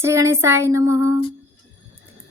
શ્રી ગણેશાય નમઃ.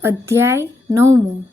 અધ્યાય નવમો.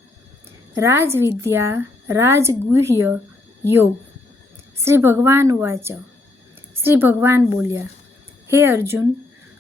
રાજવિદ્યા રાજગુહ્ય યોગ શ્રી ભગવાન વાચ. શ્રી ભગવાન બોલ્યા, હે અર્જુન,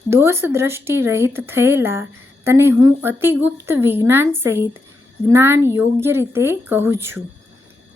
દોષ દ્રષ્ટિ રહિત થયેલા તને હું અતિગુપ્ત વિજ્ઞાન સહિત જ્ઞાન યોગ્ય રીતે કહું છું.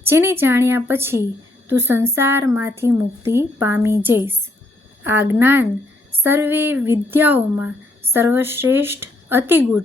જેને જાણ્યા પછી તું સંસારમાંથી મુક્તિ પામી જઈશ. આ જ્ઞાન સર્વે વિદ્યાઓમાં સર્વશ્રેષ્ઠ અતિગૂઢ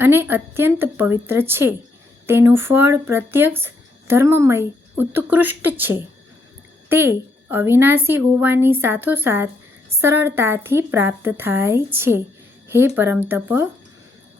અને અત્યંત પવિત્ર છે. તેનું ફળ પ્રત્યક્ષ, ધર્મમય, ઉત્કૃષ્ટ છે. તે અવિનાશી હોવાની સાથોસાથ સરળતાથી પ્રાપ્ત થાય છે. હે પરમ તપ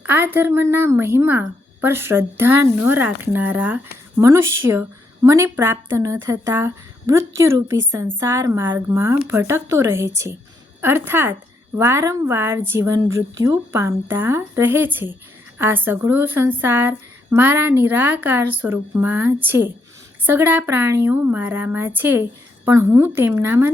આ ધર્મના મહિમા પર શ્રદ્ધા ન રાખનારા મનુષ્ય મને પ્રાપ્ત ન થતાં મૃત્યુરૂપી સંસાર માર્ગમાં ભટકતો રહે છે. અર્થાત વારંવાર જીવન મૃત્યુ પામતા રહે છે. આ સઘળો સંસાર મારા નિરાકાર સ્વરૂપમાં છે. સઘળા પ્રાણીઓ મારામાં છે, પણ હું તેમનામાં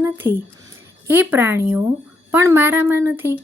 નથી. એ પ્રાણીઓ પણ મારામાં નથી.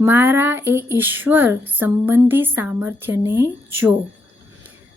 મારા એ ઈશ્વર સંબંધી સામર્થ્યને જો.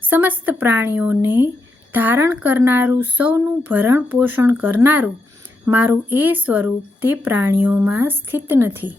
સમસ્ત પ્રાણીઓને ધારણ કરનારું સૌનું ભરણ પોષણ કરનારું મારું એ સ્વરૂપ તે પ્રાણીઓમાં સ્થિત નથી.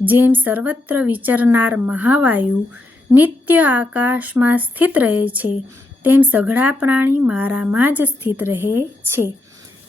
જેમ સર્વત્ર વિચરનાર મહાવાયુ નિત્ય આકાશમાં સ્થિત રહે છે, તેમ સઘળા પ્રાણી મારામાં જ સ્થિત રહે છે.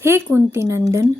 હે કુંતીનંદન,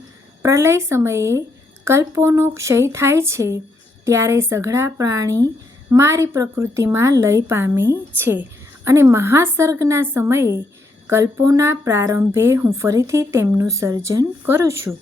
પ્રલય સમયે કલ્પોનો ક્ષય થાય છે, ત્યારે સઘળા પ્રાણી મારી પ્રકૃતિમાં લય પામે છે અને મહાસર્ગના સમયે કલ્પોના પ્રારંભે હું ફરીથી તેમનું સર્જન કરું છું.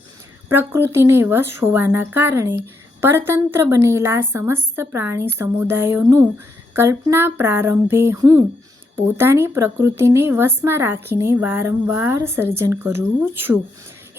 પ્રકૃતિને વશ હોવાના કારણે પરતંત્ર બનેલા સમસ્ત પ્રાણી સમુદાયોનું કલ્પના પ્રારંભે હું પોતાની પ્રકૃતિને વશમાં રાખીને વારંવાર સર્જન કરું છું.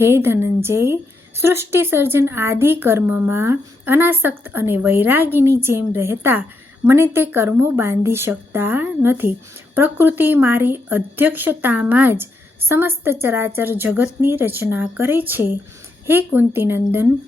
હે ધનંજય, સૃષ્ટિ સર્જન આદિ કર્મમાં અનાસક્ત અને વૈરાગીની જેમ રહેતા, મને તે કર્મો બાંધી શકતા નથી. પ્રકૃતિ મારી અધ્યક્ષતામાં જ સમસ્ત ચરાચર જગતની રચના કરે છે. હે કુંતીનંદન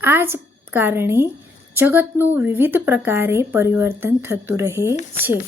આ જ કારણે જગતનું વિવિધ પ્રકારે પરિવર્તન થતું રહે છે.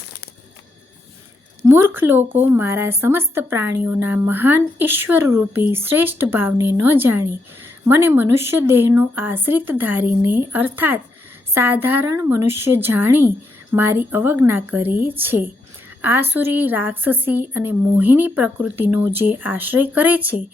મૂર્ખ લોકો મારા સમસ્ત પ્રાણીઓના મહાન ઈશ્વરરૂપી શ્રેષ્ઠ ભાવને ન જાણી. મને મનુષ્ય દેહનો આશ્રિત ધારીને અર્થાત સાધારણ મનુષ્ય જાણી મારી અવજ્ઞા કરી છે. આસુરી, રાક્ષસી અને મોહિની પ્રકૃતિનો જે આશ્રય કરે છે,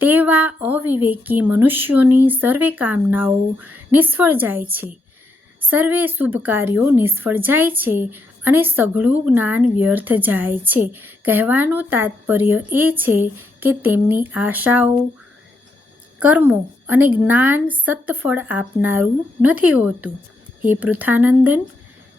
તેવા અવિવેકી મનુષ્યોની સર્વે કામનાઓ નિષ્ફળ જાય છે. સર્વે શુભ કાર્યો નિષ્ફળ જાય છે અને સઘળું જ્ઞાન વ્યર્થ જાય છે. કહેવાનો તાત્પર્ય એ છે કે તેમની આશાઓ, કર્મો અને જ્ઞાન સત્ફળ આપનારું નથી હોતું. હે પૃથાનંદન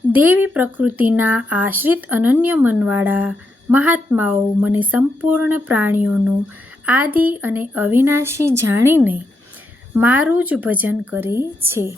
દેવી પ્રકૃતિના આશ્રિત અનન્ય મનવાળા મહાત્માઓ મને સંપૂર્ણ પ્રાણીઓનો આદિ અને અવિનાશી જાણીને મારું જ ભજન કરે છે.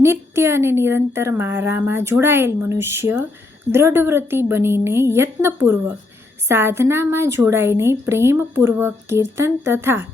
નિત્ય અને નિરંતર મારામાં જોડાયેલ મનુષ્ય દ્રઢવ્રતિ બનીને યત્નપૂર્વક, સાધનામાં જોડાઈને પ્રેમપૂર્વક કીર્તન તથા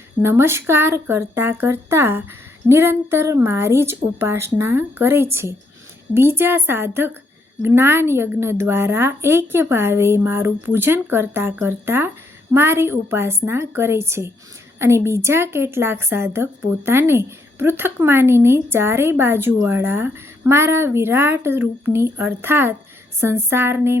નમસ્કાર કરતાં કરતાં નિરંતર મારી જ ઉપાસના કરે છે. બીજા સાધક જ્ઞાન યજ્ઞ દ્વારા એક્ય ભાવે મારું પૂજન કરતાં કરતાં મારી ઉપાસના કરે છે અને બીજા કેટલાક સાધક પોતાને પૃથક માનીને ચારે બાજુવાળા મારા વિરાટ રૂપની અર્થાત સંસારને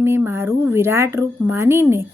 મેં મારું વિરાટ રૂપ માનીને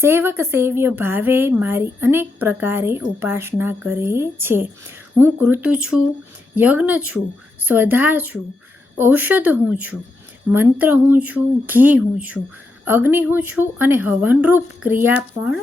સેવક સેવ્ય ભાવે મારી અનેક પ્રકારે ઉપાસના કરે છે. હું કૃતુ છું, યજ્ઞ છું, સ્વધા છું ઔષધ હું છું, મંત્ર હું છું, ઘી હું છું, અગ્નિ હું છું અને હવનરૂપ ક્રિયા પણ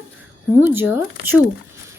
હું જ છું.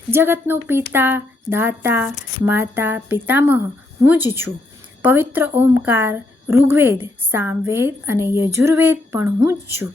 જગતનો પિતા, દાતા, માતા, પિતામહ હું જ છું. પવિત્ર ઓમકાર, ઋગ્વેદ, સામવેદ અને યજુર્વેદ પણ હું જ છું.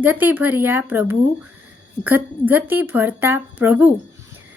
ગતિભર્યા પ્રભુ ગતિ ભરતા પ્રભુ.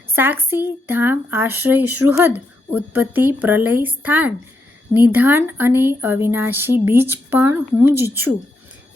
સાક્ષી ધામ આશ્રય સૃહદ, ઉત્પત્તિ પ્રલય સ્થાન. નિધાન અને અવિનાશી બીજ પણ હું જ છું.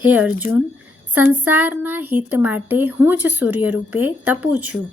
હે અર્જુન, સંસારના હિત માટે હું જ સૂર્ય રૂપે તપું છું.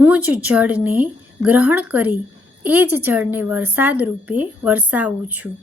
હું જ જળને ગ્રહણ કરી એ જ જળને વરસાદ રૂપે વરસાવું છું.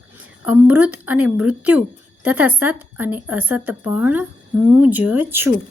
અમૃત અને મૃત્યુ તથા સત અને અસત પણ હું જ છું.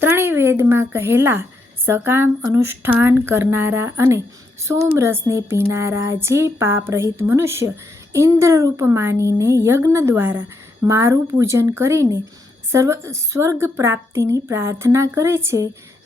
ત્રણેય વેદમાં કહેલા, સકામ અનુષ્ઠાન કરનારા અને સોમરસને પીનારા જે પાપરહિત મનુષ્ય ઇન્દ્રરૂપ માનીને યજ્ઞ દ્વારા મારું પૂજન કરીને સર્વ સ્વર્ગ પ્રાપ્તિની પ્રાર્થના કરે છે,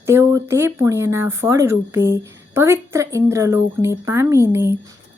તેઓ તે પુણ્યના ફળરૂપે પવિત્ર ઇન્દ્રલોકને પામીને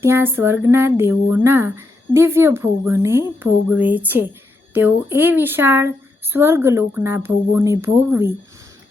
ત્યાં સ્વર્ગના દેવોના દિવ્ય ભોગોને ભોગવે છે. તેઓ એ વિશાળ સ્વર્ગલોકના ભોગોને ભોગવી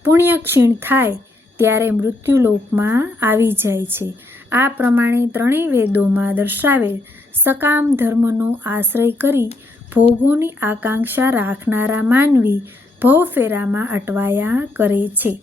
પુણ્ય ક્ષીણ થાય ત્યારે મૃત્યુલોકમાં આવી જાય છે. આ પ્રમાણે ત્રણેય વેદોમાં દર્શાવેલ સકામ ધર્મનો આશ્રય કરી ભોગોની આકાંક્ષા રાખનારા માનવી ભવફેરામાં અટવાયા કરે છે.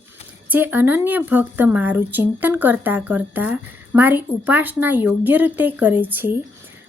જે અનન્ય ભક્ત મારું ચિંતન કરતાં કરતાં મારી ઉપાસના યોગ્ય રીતે કરે છે,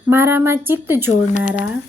મારામાં ચિત્ત જોડનારા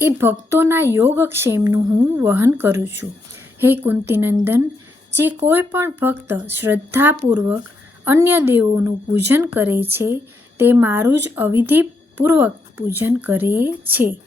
એ ભક્તોના યોગક્ષેમનું હું વહન કરું છું. હે કુંતીનંદન, જે કોઈ પણ ભક્ત શ્રદ્ધાપૂર્વક અન્ય દેવોનું પૂજન કરે છે તે મારું જ અવિધિપૂર્વક પૂજન કરે છે.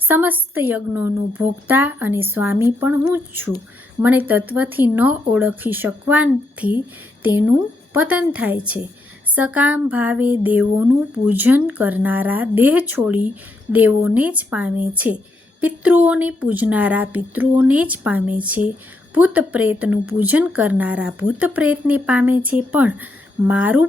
સમસ્ત યજ્ઞોનું ભોગતા અને સ્વામી પણ હું જ છું. મને તત્વથી ન ઓળખી શકવાથી તેનું પતન થાય છે. સકામ ભાવે દેવોનું પૂજન કરનારા દેહ છોડી દેવોને જ પામે છે. પિતૃઓને પૂજનારા પિતૃઓને જ પામે છે. ભૂત પ્રેતનું પૂજન કરનારા ભૂત પ્રેતને પામે છે પણ મારું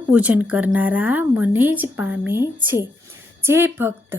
પૂજન કરનારા મને જ પામે છે. જે ભક્ત,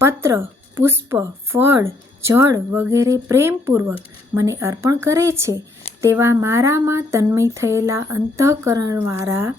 પત્ર, પુષ્પ, ફળ, જળ વગેરે પ્રેમપૂર્વક મને અર્પણ કરે છે, તેવા મારામાં તન્મય થયેલા અંતઃકરણવાળા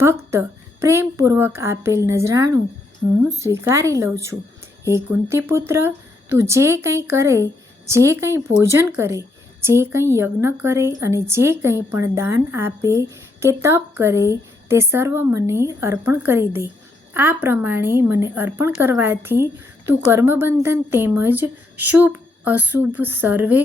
ભક્ત પ્રેમપૂર્વક આપેલ નજરાણું હું સ્વીકારી લઉં છું. હે કુંતીપુત્ર, તું જે કંઈ કરે, જે કંઈ ભોજન કરે, જે કંઈ યજ્ઞ કરે અને જે કંઈ પણ દાન આપે કે તપ કરે તે સર્વ મને અર્પણ કરી દે. આ પ્રમાણે મને અર્પણ કરવાથી તું કર્મબંધન તેમજ શુભ અશુભ સર્વે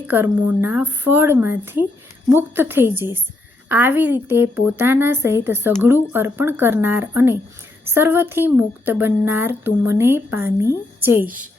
કર્મોના ફળમાંથી મુક્ત થઈ જઈશ. આવી રીતે પોતાના સહિત સઘળું અર્પણ કરનાર અને સર્વથી મુક્ત બનનાર તું મને પામી જઈશ.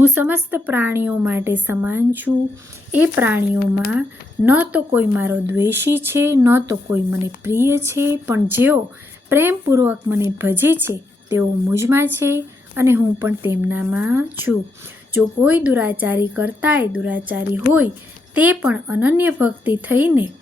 હું સમસ્ત પ્રાણીઓ માટે સમાન છું. એ પ્રાણીઓમાં ન તો કોઈ મારો દ્વેષી છે, ન તો કોઈ મને પ્રિય છે, પણ જેઓ પ્રેમપૂર્વક મને ભજે છે, તેઓ મુજમાં છે અને હું પણ તેમનામાં છું. જો કોઈ દુરાચારી કરતાંય દુરાચારી હોય, તે પણ અનન્ય ભક્તિ થઈને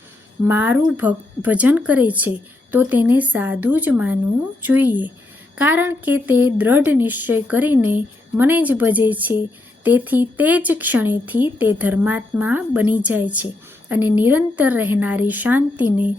મારું ભજન કરે છે, તો તેને સાદું જ માનવું જોઈએ. કારણ કે તે દ્રઢ નિશ્ચય કરીને મને જ ભજે છે. તેથી તે જ ક્ષણેથી તે ધર્માત્મા બની જાય છે અને નિરંતર રહેનારી શાંતિને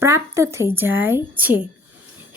પ્રાપ્ત થઈ જાય છે.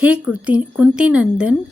હે કૃતિ, કુંતીનંદન,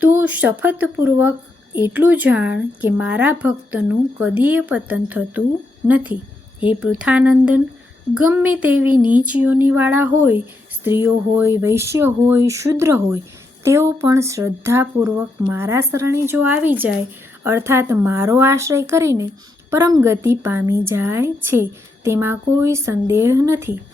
તું શપથપૂર્વક એટલું જાણ કે મારા ભક્તનું કદીય પતન થતું નથી. હે પૃથાનંદન, ગમે તેવી નીચ યોનિવાળા હોય, સ્ત્રીઓ હોય, વૈશ્ય હોય, શુદ્ર હોય તેઓ પણ શ્રદ્ધાપૂર્વક મારા શરણે જો આવી જાય, અર્થાત મારો આશ્રય કરીને પરમ ગતિ પામી જાય છે, તેમાં કોઈ સંદેહ નથી.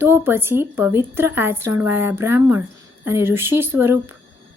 તો પછી પવિત્ર આચરણવાળા બ્રાહ્મણ અને ઋષિ સ્વરૂપ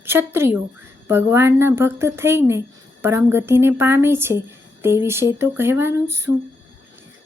ક્ષત્રિયો ભગવાનના ભક્ત થઈને પરમ ગતિને પામે છે, તે વિશે તો કહેવાનું શું?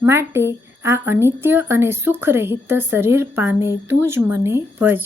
માટે આ અનિત્ય અને સુખરહિત શરીર પામે તું જ મને ભજ.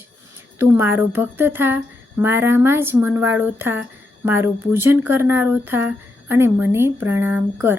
તું મારો ભક્ત થા મારામાં જ મનવાળો થા, મારું પૂજન કરનારો થા અને મને પ્રણામ કર.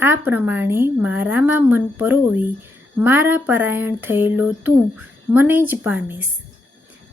આ પ્રમાણે મારામાં મન પરોવી, મારા પરાયણ થયેલો તું મને જ પામીશ.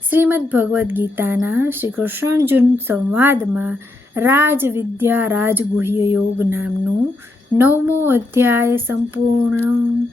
શ્રીમદ ભગવદ્ ગીતાના શ્રી કૃષ્ણાર્જુન સંવાદમાં રાજવિદ્યા રાજગુહ્ય યોગ નામનું નવમો અધ્યાય સંપૂર્ણ.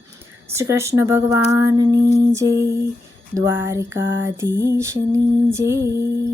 શ્રી કૃષ્ણ ભગવાનની જય, દ્વારકાધીશની જય.